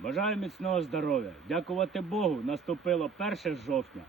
Бажаю міцного здоров'я. Дякувати Богу, наступило 1 жовтня.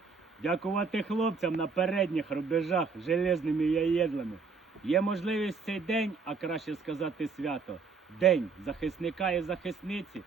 Дякувати хлопцям на передніх рубежах железними яєдлами. Є можливість цей день, а краще сказати свято, день захисника і захисниці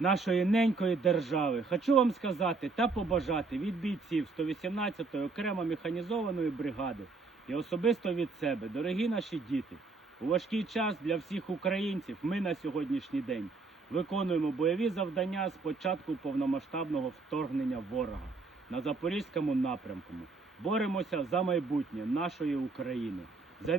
нашої ненької держави. Хочу вам сказати та побажати від бійців 118-ї окремо механізованої бригади і особисто від себе, дорогі наші діти. У важкий час для всіх українців ми на сьогоднішній день виконуємо бойові завдання з початку повномасштабного вторгнення ворога на запорізькому напрямку. Боремося за майбутнє нашої України, за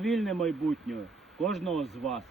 вільне майбутнє кожного з вас.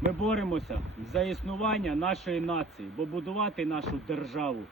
Ми боремося за існування нашої нації, бо будувати нашу державу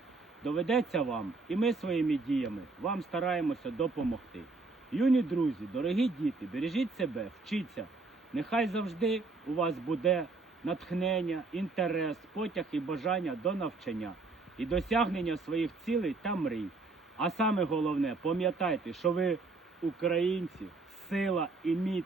доведеться вам, і ми своїми діями вам стараємося допомогти. Юні друзі, дорогі діти, бережіть себе, вчіться. Нехай завжди у вас буде натхнення, інтерес, потяг і бажання до навчання і досягнення своїх цілей та мрій. А саме головне, пам'ятайте, що ви українці, сила і міць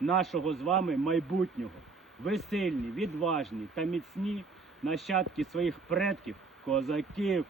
нашого з вами майбутнього. Ви сильні, відважні та міцні нащадки своїх предків, козаків.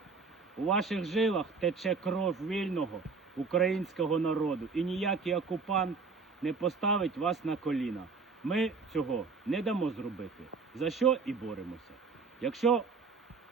У ваших жилах тече кров вільного українського народу, і ніякий окупант не поставить вас на коліна. Ми цього не дамо зробити. За що і боремося. Якщо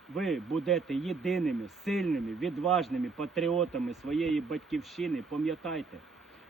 ви будете єдиними, сильними, відважними патріотами своєї батьківщини, пам'ятайте,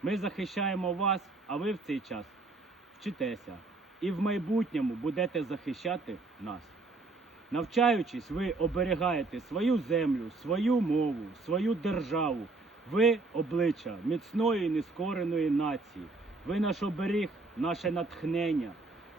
ми захищаємо вас, а ви в цей час вчитеся і в майбутньому будете захищати нас. Навчаючись, ви оберігаєте свою землю, свою мову, свою державу. Ви обличчя міцної нескореної нації. Ви наш оберіг, наше натхнення,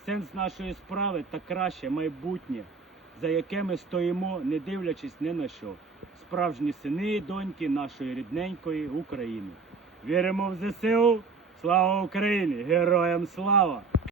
сенс нашої справи та краще майбутнє, за яке ми стоїмо, не дивлячись ні на що. Справжні сини і доньки нашої рідненької України. Віримо в ЗСУ! Слава Україні! Героям слава!